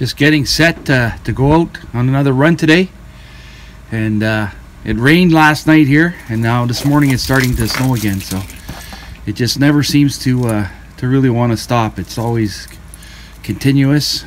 just getting set uh, to go out on another run today. And uh, it rained last night here, and now this morning it's starting to snow again. So it just never seems to uh, to really want to stop. It's always continuous.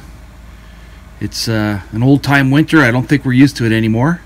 It's uh, an old time winter. I don't think we're used to it anymore.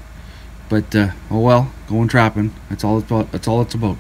But uh, oh well, going trapping. That's all it's about. That's all it's about.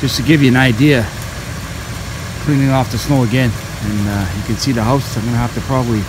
Just to give you an idea, cleaning off the snow again, and uh, you can see the house. I'm gonna have to probably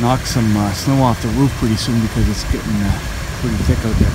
knock some uh, snow off the roof pretty soon because it's getting uh, pretty thick out there.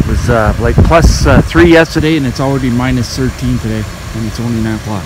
It was uh, like plus, uh, three yesterday, and it's already minus 13 today, and it's only nine o'clock.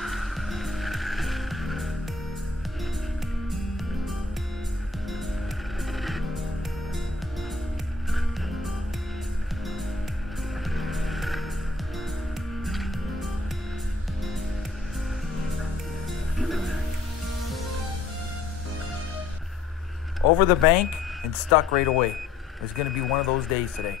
Over the bank and stuck right away. It's going to be one of those days today.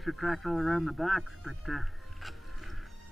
Fisher tracks all around the box, but uh,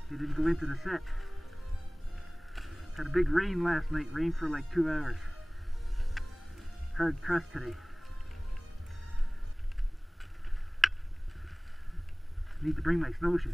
he didn't go into the set. Had a big rain last night, rain for like two hours. Hard crust today. Need to bring my snowshoes.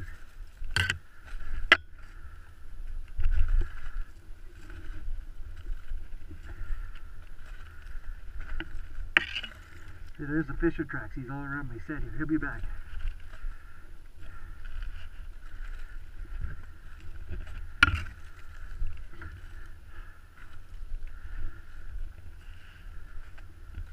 There's the Fisher tracks. He's all around my set here. He'll be back.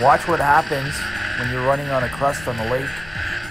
Watch what happens when you're running on a crust on the lake.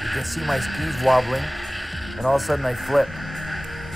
You can see my skis wobbling, and all of a sudden I flip.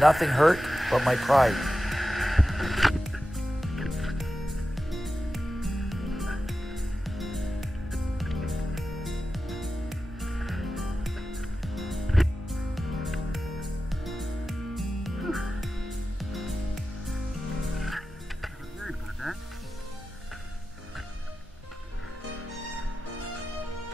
Nothing hurt but my pride.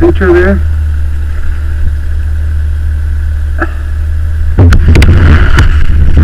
Picture there.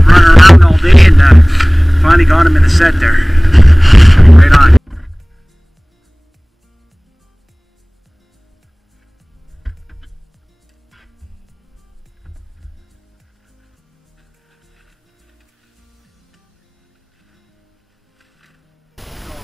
Running around all day and uh, finally got him in the set there. Right on.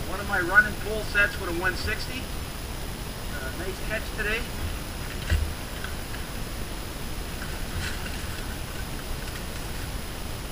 One of my running pole sets with a 160. Nice catch today.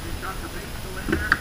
We've got the bait still in there.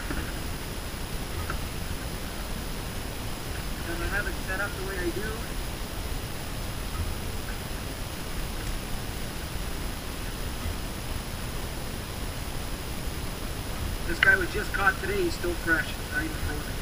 Because I have it set up the way I do. This guy was just caught today, he's still fresh, not even frozen.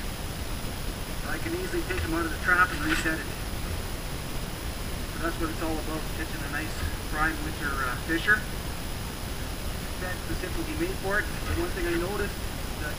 I can easily take him out of the trap and reset it. So that's what it's all about, catching a nice prime winter uh, fisher. Set specifically made for it. The one thing I noticed that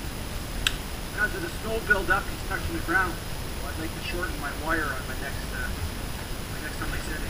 because of the snow buildup, he's touching the ground. So I'd like to shorten my wire on my next, uh, my next time I set it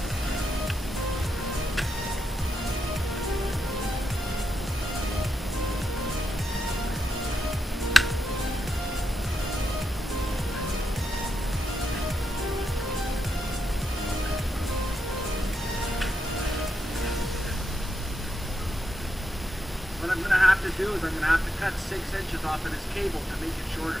do is I'm going to have to cut six inches off of this cable to make it shorter.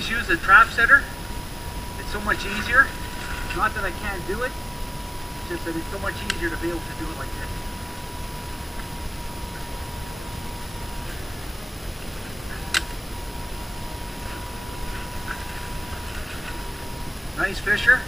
Always use a trap setter. It's so much easier. Not that I can't do it, it's just that it's so much easier to be able to do it like this. Nice fisher.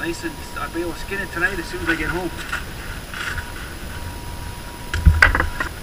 Nice and I'll be able to skin it tonight as soon as I get home.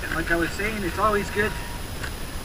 And like I was saying, it's always good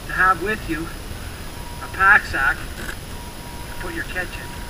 to have with you pack sack to put your catch in.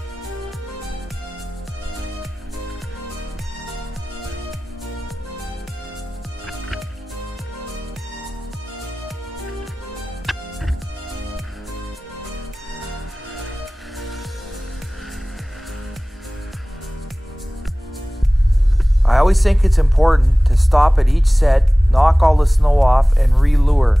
I think it's important to stop at each set, knock all the snow off, and re-lure.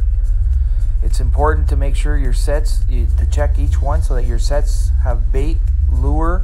It's important to make sure your sets, you, to check each one so that your sets have bait, lure,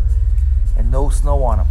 and no snow on them.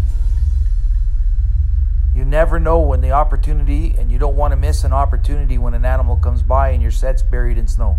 You never know when the opportunity, and you don't want to miss an opportunity when an animal comes by and your set's buried in snow.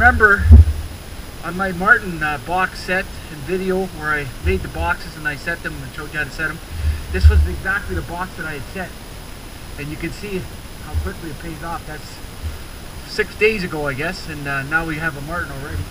Remember on my Marten uh, box set and video where I made the boxes and I set them and showed you how to set them, this was exactly the box that I had set. And you can see how quickly it pays off. That's six days ago, I guess, and uh, now we have a Marten already.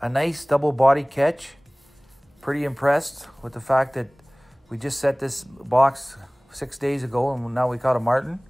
a nice double body catch. Pretty impressed with the fact that we just set this box six days ago and now we caught a marten.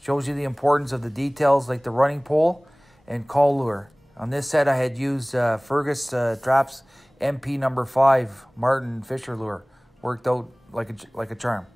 Shows you the importance of the details like the running pole and call lure. On this set, I had used uh, Fergus uh, Traps MP number five Marten Fisher lure. Worked out like a like a charm.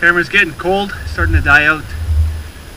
Camera's getting cold, starting to die out.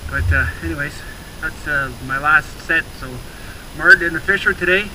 But uh, anyways, that's uh, my last set. So Marten and the Fisher today.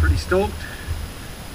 Pretty stoked.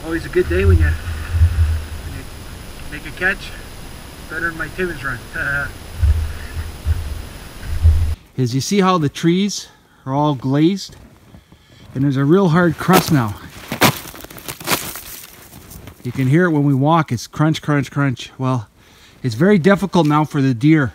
Always a good day when you, when you make a catch. Better than my Timmins run. is you see how the trees are all glazed and there's a real hard crust now you can hear it when we walk. It's crunch crunch crunch. Well it's very difficult now for the deer.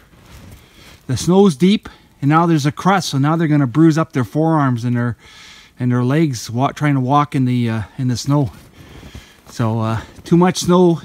The snow's deep and now there's a crust so now they're going to bruise up their forearms and their and their legs trying to walk in the uh, in the snow. So uh, too much snow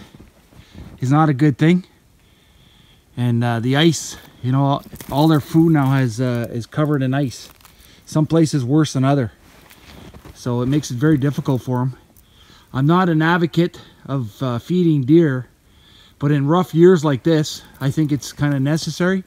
is not a good thing. And uh, the ice you know all their food now has uh, is covered in ice. Some places worse than other. So it makes it very difficult for them i'm not an advocate of uh, feeding deer but in rough years like this i think it's kind of necessary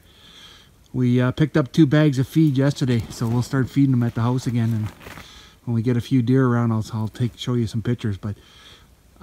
we uh, picked up two bags of feed yesterday so we'll start feeding them at the house again and when we get a few deer around i'll, I'll take show you some pictures but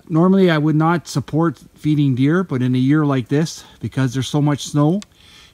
normally I would not support feeding deer, but in a year like this, because there's so much snow,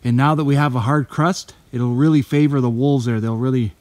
and now that we have a hard crust, it'll really favor the wolves there. They'll really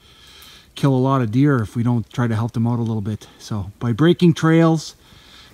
kill a lot of deer if we don't try to help them out a little bit. So by breaking trails,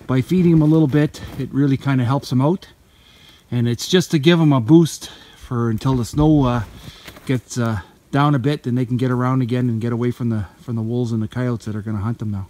by feeding them a little bit, it really kind of helps them out. And it's just to give them a boost for until the snow uh, gets uh, down a bit, then they can get around again and get away from the from the wolves and the coyotes that are going to hunt them now.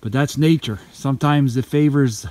But that's nature. Sometimes it favors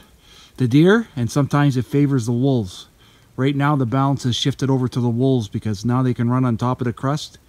the deer and sometimes it favors the wolves. right now the balance has shifted over to the wolves because now they can run on top of the crust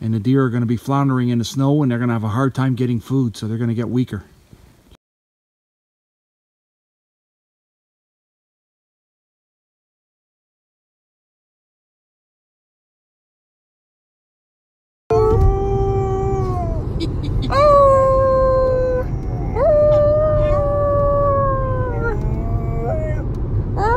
and the deer are going to be floundering in the snow and they're going to have a hard time getting food so they're going to get weaker